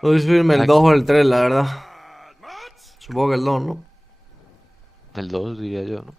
No sé si subirme el 2 o el 3, la verdad. Supongo que el 2, ¿no? El 2 diría yo, ¿no?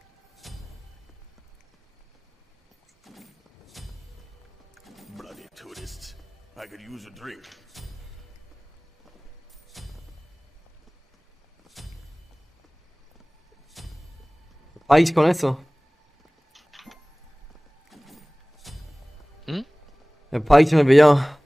I could use a drink. ¿Vais con esto? ¿Mm? El Pike me pilló.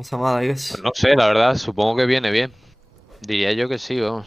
I guess. Pues no sé, la verdad, supongo que viene bien. Diría yo que sí, vamos.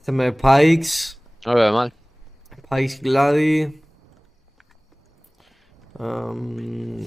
Este me Pikes. No veo mal. Pikes Gladi. Um,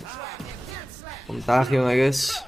Contagion, I guess.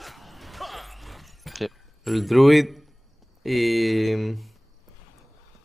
Sí. El Druid. Y.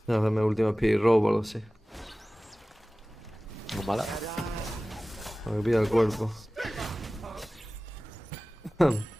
No, dame último Speed Robe o algo así. No mala. Pida el cuerpo.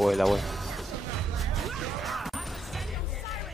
La voy, la voy.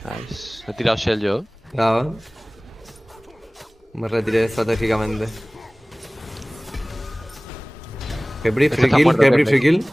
Nice. He tirado shell yo. Claro. Me retiré estratégicamente. ¿Qué brief free kill? muerto, ¿Qué que brief free kill?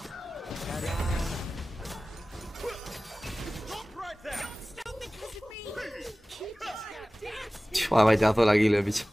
Vaya baitazo de la kill, eh, bicho.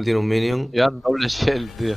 Ul tiene un minion. Llevan doble shell, tío.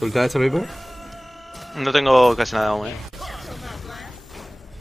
¿Ulta ese Reaper? No tengo casi nada aún, eh.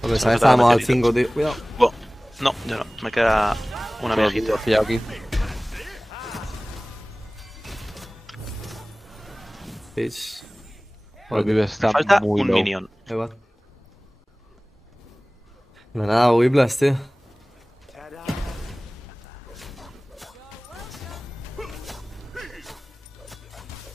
Porque Se sabes estábamos al meteorito. 5, tío. Cuidado. Buah. No, yo no. Me queda una viejita. Pillado aquí. Bitch. Pibe está Falta muy un low. minion. No nada, Whiplash, tío.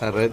La red.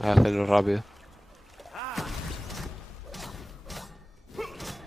Voy a hacerlo rápido.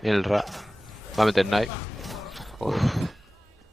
Y el ra. Va a meter knife. Joder.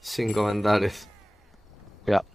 Sin comentarios. Cuidado.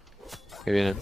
Que vienen.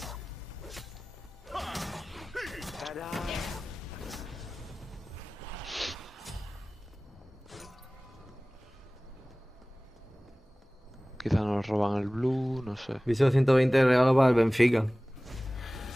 Quizá nos roban el blue, no sé. Viso 120 de regalo para el Benfica.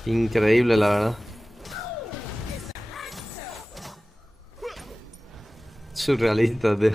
Increíble, la verdad. Surrealista, tío.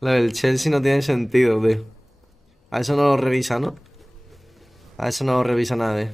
La del Chelsea no tiene sentido, tío. A eso no lo revisa, ¿no? A eso no lo revisa nadie.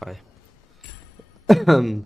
Vale.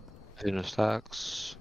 No stacks.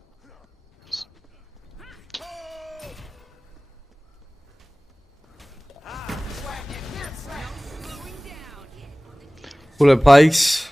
Bullet Pikes.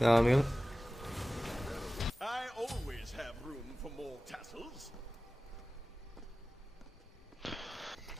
Ya, amigo. I always have room for more tassels.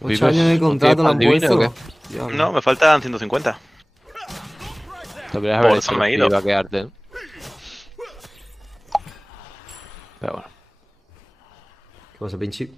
8 Vivas, años de ¿no contrato le han divino No, me faltan 150. Te podrías haber hecho iba a quedarte, ¿no? Pero bueno. ¿Qué pasa, pinche?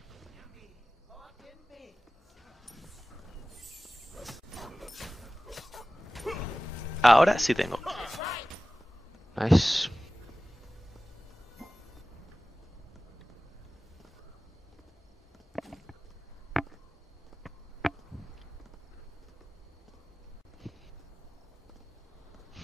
Ahora sí tengo. Nice.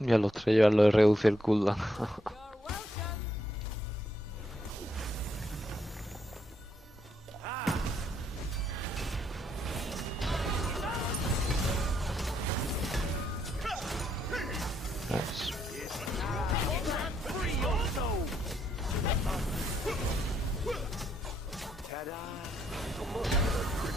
Y a los tres llevarlo de reducir el cooldown.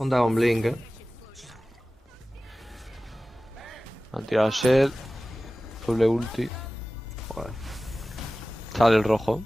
Un Dragon Blink, eh. Han tirado. Doble ulti. Joder. Sale el rojo.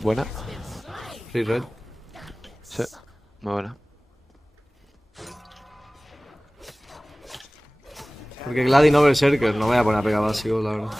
Buena. Free red. Sí. Muy buena. Porque Gladi no Berserker, no voy a poner a pegar básico, la verdad.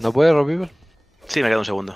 ¿No puede Robiver? Sí, me queda un segundo.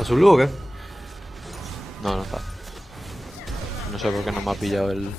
¿A su o qué? No, no está. No sé por qué no me ha pillado el.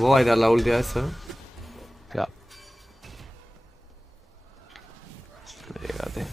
Te puedo baitar la ulti a esta, ¿eh? Ya. Llégate.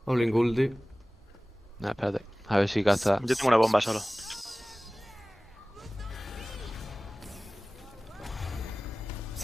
Blink ulti. No, espérate. A ver si gasta. Yo tengo una bomba solo.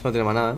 No tiene más nada, ¿eh?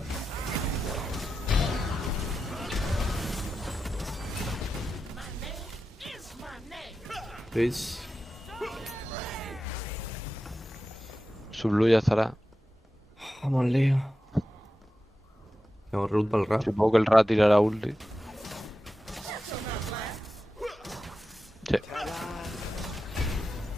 Twitch. Su blue ya estará. Vamos, lío. Tengo root para el rap. Supongo que el rat tirará ulti. Sí.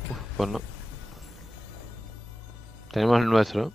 Uf, pues no. Tenemos el nuestro.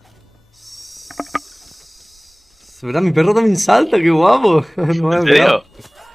¿Verdad? Mi perro también salta, qué guapo. No ¿En serio?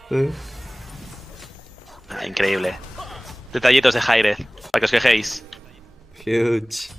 Sí. Ah, increíble. Detallitos de Jairez, para que os quejéis. Huge.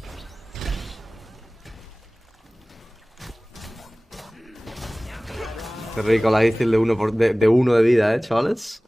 Qué rico la difícil de uno, por, de, de uno de vida, eh, chavales.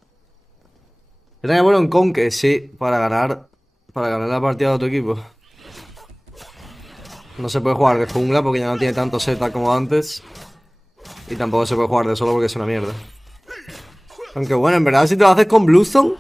Era que bueno en Conque, sí, para ganar. Para ganar la partida de otro equipo. No se puede jugar de jungla porque ya no tiene tanto Z como antes. Y tampoco se puede jugar de solo porque es una mierda. Aunque bueno, en verdad si te lo haces con Bluestone.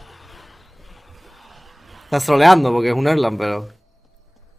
Estás troleando porque es un Erland, pero.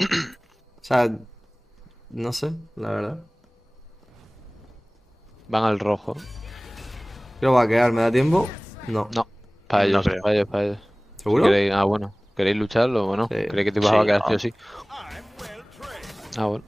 O sea, no sé, la verdad. Van al rojo. Quiero vaquear, ¿me da tiempo? No. No, para ellos, para ellos, para ellos. ¿Seguro? ¿Queréis- ah, bueno. ¿Queréis lucharlo o no? Sí. ¿Creéis que te vas Sí, a quedar sí o sí? Ah, bueno.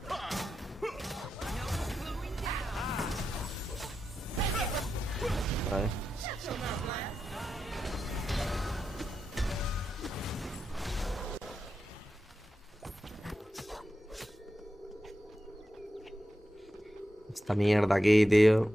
Esta mierda aquí, tío.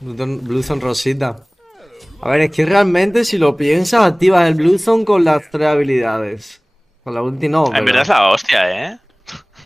Bluezone Bluezone Rosita. A ver, es que realmente si lo piensas, activas el Bluezone con las tres habilidades. Con la ulti no, En pero- verdad es la hostia, ¿eh?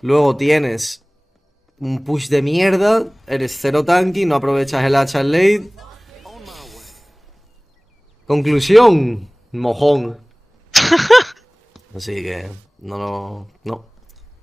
Luego tienes un push de mierda, eres cero tanky, no aprovechas el hacha late. Conclusión, mojón. Así que no lo... No.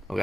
Ok.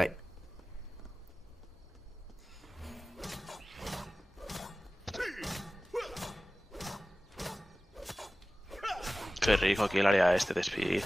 Qué rico aquí el área este de speed.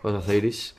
Pues hacer Iris.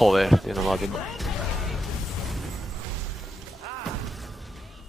Joder, tío, no me da tiempo.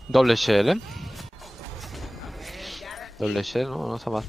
Doble shell, ¿eh? Doble shell, no, no está mal.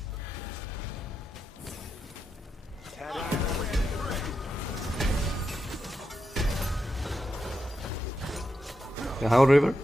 ¿Te hago River?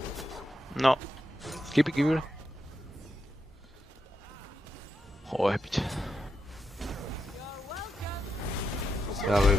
No, Keep it, keep it. Joder, picha. Te hago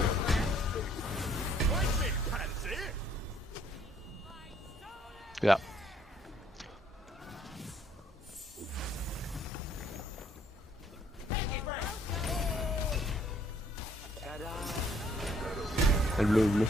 El blue, el blue.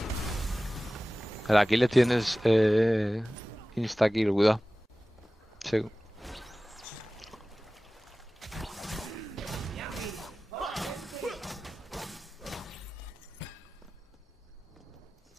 El Aquiles tienes eh, insta kill, cuidado. Sí.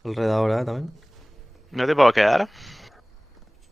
El red ahora, ¿eh? También. No te puedo quedar.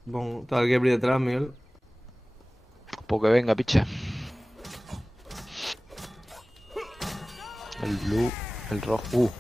Bon, está el Gebri detrás, Miguel. Porque venga, picha. El blue, el rojo. Uh,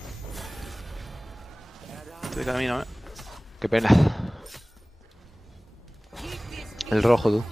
Estoy de camino, eh. qué pena. El rojo, tú.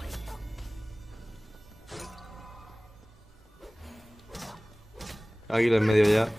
Aquí en medio ya.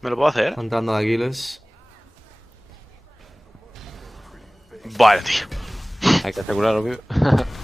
¿Me lo puedo hacer? Entrando de Aquiles. Vale, tío. Hay que asegurarlo, pibe.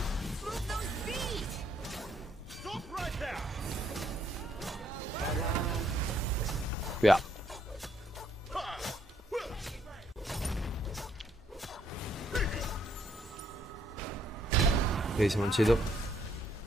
dice?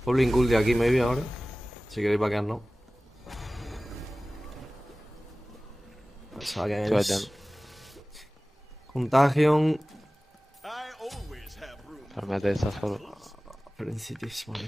Goblin Ghoul de aquí, maybe, ahora. Si queréis vaquear, no. Saben Se va a tener. Contagion. Farmeate esa solo. Principis, madre.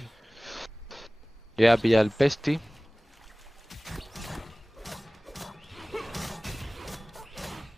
Yo voy a pillar el Pesti.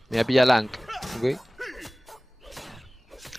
Me voy a pillar Lank. ¿Ok?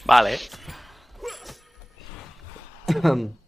Vale.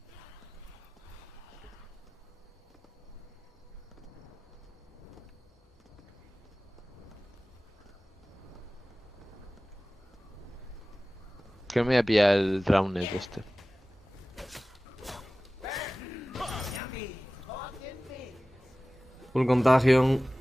Que me voy a pillar el Drowned este. Full Contagion.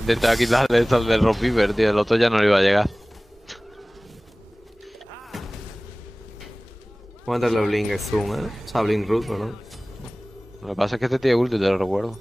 Intentaba quitarle esto al del Rock Beaver, tío. El otro ya no le iba a llegar. Voy a meterle Blink Zoom, eh. O sea, Blink Root, perdón. Lo que pasa es que este tiene ulti, te lo recuerdo.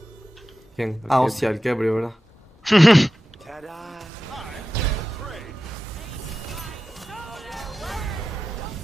¿Quién? Ah, hostia, el Kebri, ¿verdad?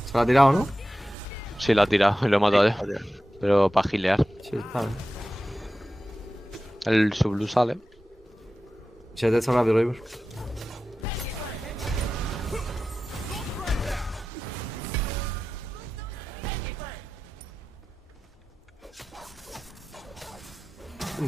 Se lo ha tirado, ¿no? Sí, la ha tirado y lo he matado ya. Pero para gilear. Sí, está bien. El subblue sale. Si te está rápido, River.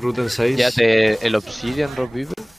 Root en 6. Ya te el Obsidian Rock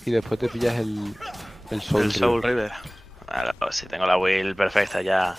y después te pillas el, el Soul. el River. Soul River. Claro, si tengo la will perfecta ya.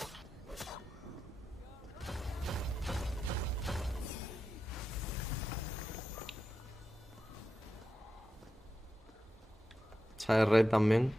Sale Red también.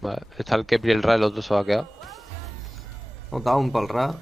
Vale, está el Kepri y el Ra, el otro se va a quedar. No down para el Ra.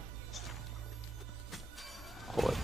Joder.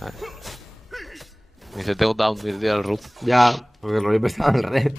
Vale. Me dice tengo down, me tira el root. Ya, porque el River estaba en el Red.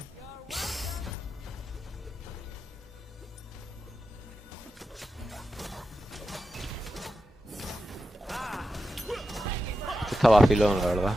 Este está vacilón, la verdad.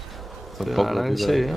Un Sí, poco la verdad sí, ¿eh?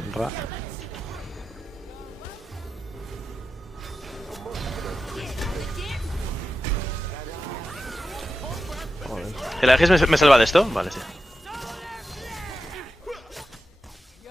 ¿El Aegis me, me salva de esto? Vale, sí.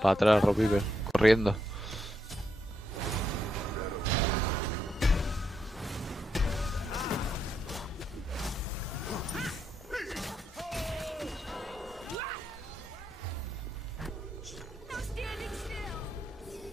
Para atrás, Beaver. Corriendo.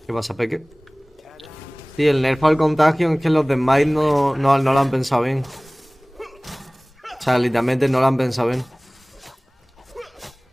¿Qué pasa, Peque? Sí, el nerf al contagio es que los de Smite no, no, no lo han pensado bien. O sea, literalmente no lo han pensado bien.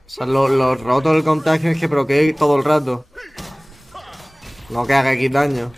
O sea, lo, lo roto del contagio es que proquee todo el rato. No que haga X daño.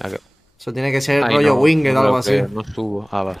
Ah, Eso tiene que ser Ay, rollo no, Winged o algo así. No estuvo. Ah, vale.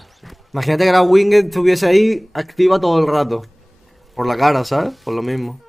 Imagínate que la Winged estuviese ahí activa todo el rato. Por la cara, ¿sabes? Por lo mismo.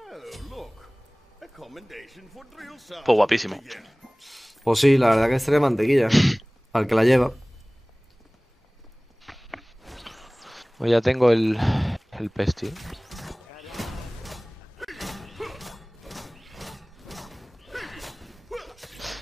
Pues guapísimo. Pues sí, la verdad que es de mantequilla. Al que la lleva. Pues ya tengo el, el pesti.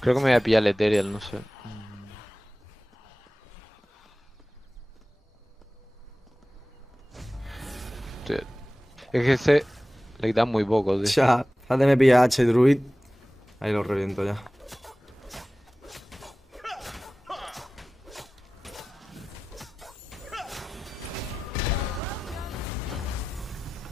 Creo que me voy a pillar el Ethereal, no sé. Es que ese le quita muy poco, tío. Ya, antes me pilla H Druid. Ahí lo reviento ya.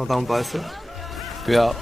No tanto a ese. Cuidado.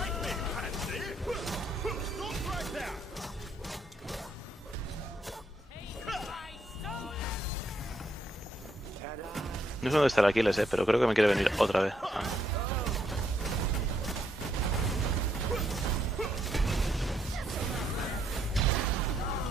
No sé dónde está el Aquiles, eh, pero creo que me quiere venir otra vez. Ah.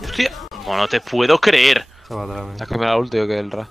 ¡Hostia! No, no te puedo creer. Se va me da el ulti o que el Ra.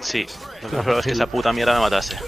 Sí. Sí, lo que es que esa puta mierda me matase.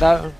Está-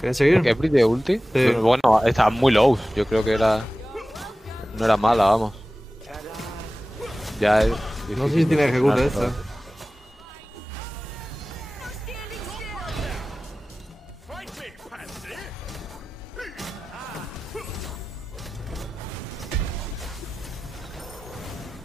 ¿Quieres seguir? ¿Qué de ulti? Pero bueno, estaba muy low. Yo creo que era. No era mala, vamos. Ya es. No sé si tiene ejecute esta. esta.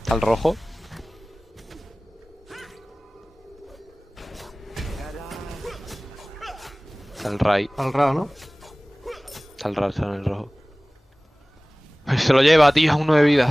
Está el rojo. Está el Rai. Al raro, ¿no? Está el Rai, está en el rojo. Se lo lleva, tío, a uno de vida.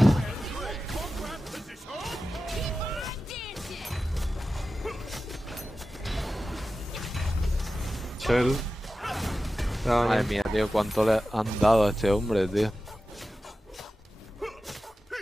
Ya, Madre mía, tío, cuánto le han dado a este hombre, tío.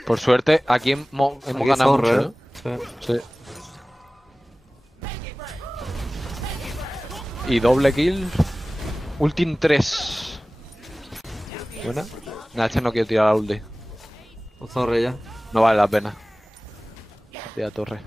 Por suerte, aquí hemos, hemos Aquí ganado mucho. ¿eh? Sí. Sí. Y doble kill. Ultim 3. Buena. Nah, este no quiero tirar la ulti. O Zorre ya. No vale la pena. Tira torre.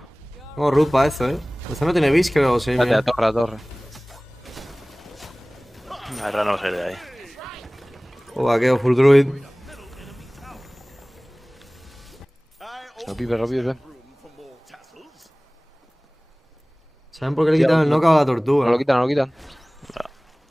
Tengo root para eso, ¿eh? Este no tiene bis, creo, sí. Tira mira. torre, a torre. Ahora no salir de ahí. O vaqueo full druid. No pibe, no pibe. ¿Saben por qué le quitaron el knockout a la tortuga? No lo quitan, no lo quitan.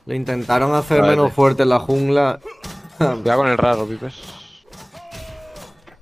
Le intentaron hacer menos fuerte en la jungla Cuidado con el raro, pipes.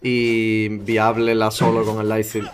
y viable la solo con el Lightfield.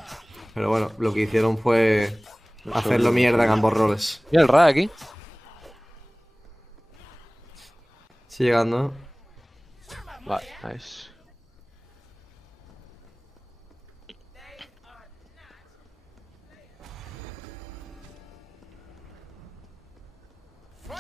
Pero bueno, lo que hicieron fue hacerlo mierda en ambos roles. Mira el ra aquí. Sí, llegando. Vale, nice.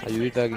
Ayudita aquí.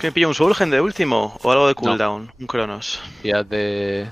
¿Que me pilla un Soulgen de último? ¿O algo de cooldown? Un Cronos. Fíjate.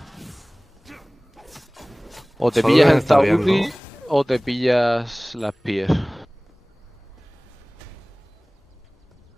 O te Solo pillas el ¿no? o te pillas las Pier.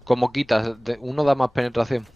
Como quitas, uno da más penetración.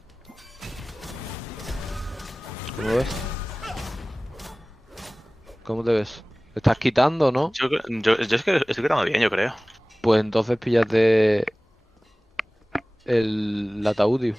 ¿Cómo ves? ¿Cómo te ves? ¿Te estás quitando, no? Yo, cre- yo, yo es que estoy quedando bien, yo creo. Pues entonces píllate el ataúd y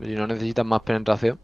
no necesitas más penetración.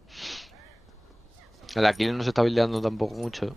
El Aquiles no se está buildeando tampoco mucho.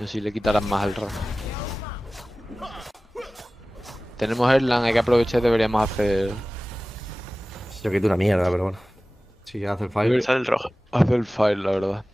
Y si le quitarás más al RAM. Tenemos Erlang, hay que aprovechar, deberíamos hacer... Yo quito una mierda, pero bueno. Sí, hace el fire. Sale el rojo. Hacer el fire, la verdad.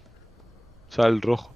O sea, el rojo.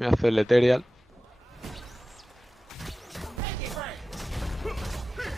Voy a hacer el Ethereal.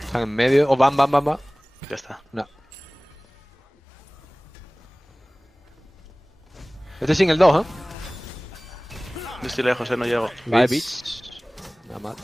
Están en medio. O van, van, van, van. Ya está. No. Este sin el 2, ¿eh? Yo estoy lejos, eh, no llego. Vale, bits. Nada mal.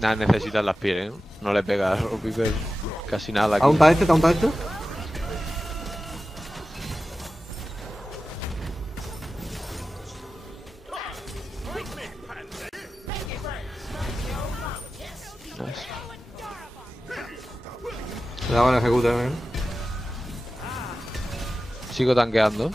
Nada, necesitas las pieles, ¿eh? No le pega a casi nada. Aquí. ¿Aunta este? ¿Aunta este? Le daban ejecutar, ¿eh? Sigo tanqueando.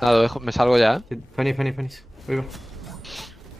Nada, dejo, me salgo ya. eh. Fenix, Fenix, Fenix. Viva.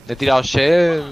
He tirado She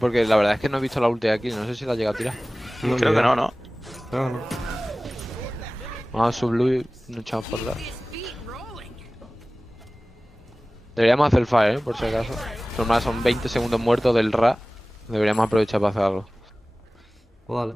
porque la verdad es que no he visto la ulti aquí. No sé si la llega a tirar. No, Creo que no, ¿no? Creo que no. Vamos a su blue y nos echamos por atrás. Deberíamos hacer el fire, ¿eh? por si acaso. Normal son 20 segundos muertos del Ra. Deberíamos aprovechar para hacer algo. Dale.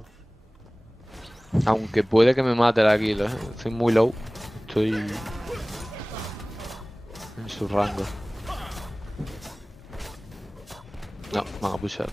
Aunque puede que me mate la kill, ¿eh? Estoy muy low. Estoy... En su rango. No, me van a pushar.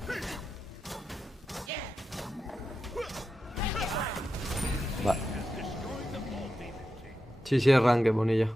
Vale. Sí, sí, arranque, bonilla.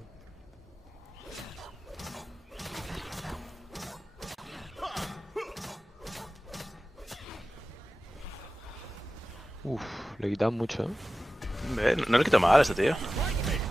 Uf, le quitan mucho, ¿eh? No, no le quito mal a este tío.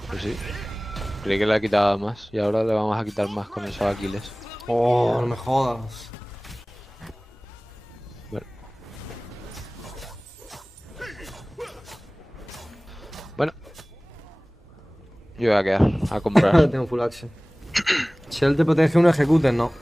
Pues sí. Creí que le ha quitado más y ahora le vamos a quitar más con esos Aquiles. Oh, no me jodas. Yo voy a quedar a comprar. Tengo full action. Si él te protege un ejecute, no.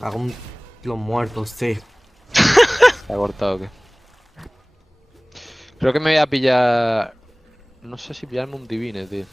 Hago un... Los muertos, tío. ¿Se ha cortado o qué? Creo que me voy a pillar... No sé si pillarme un divine, tío.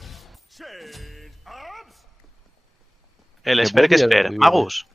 El Esper que Esper. Magus.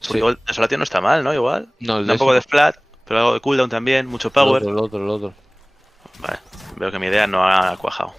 Sí. Porque el Solatión no está mal, ¿no? Igual. No, el Da de un poco de flat, pero algo de cooldown también, mucho El power. otro, el otro, el otro. Vale, veo que mi idea no ha cuajado.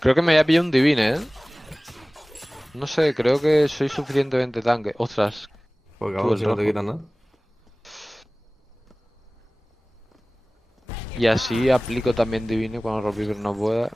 Creo que me voy a pillar un divine, ¿eh? No sé, creo que soy suficientemente tanque. Ostras, Porque Tú, el si no te quitan nada. y así aplico también divine cuando Ropiver no pueda.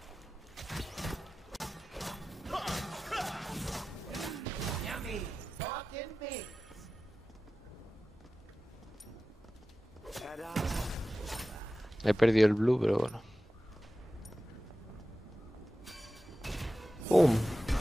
He perdido el blue, pero bueno.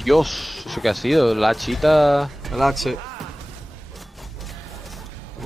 Dios, ¿eso qué ha sido? La chita... El axe.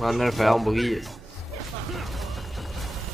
Me han nerfeado un poquillo.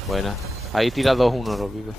Buena. Ahí tira 2-1 Ropiver.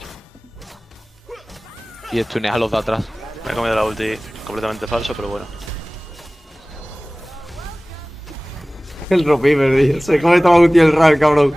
Y estuneas a los de atrás. Me he comido la ulti completamente falso, pero bueno. El Ropiver, tío. Se come toda la ulti el RAR, cabrón.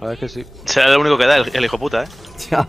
A ver que sí. Será lo único que da el, el hijo puta, ¿eh? Ya.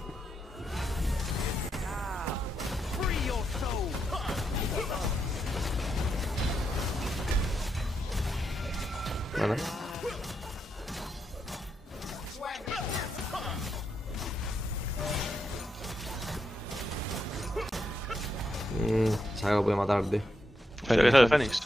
Es el Fénix.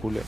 Julio.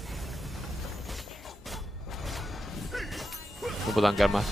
No puedo tanquear más.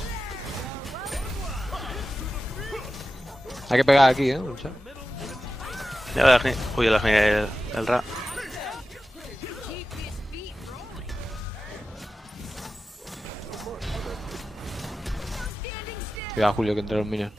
Hay que pegar aquí, eh. lucha. Ya Agni. Uy, Agni, el, el Ra. Cuidado, Julio, que entre los minions.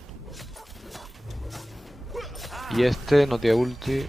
Y este no tiene ulti.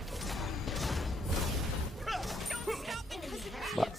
Vale.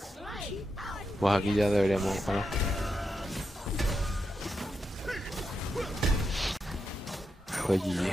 Pues aquí ya deberíamos ganar. Pues GG.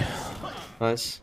Nice.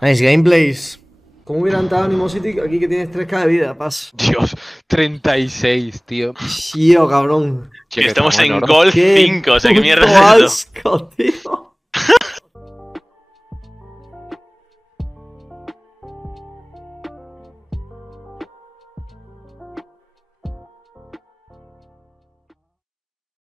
Nice gameplays. ¿Cómo hubiera entrado Animosity aquí que tienes 3k de vida? Paso. Dios, 36, tío. Tío, cabrón. Che, que Estamos en. Gold Qué 5, o sea, ¿qué mierda es esto? asco, tío.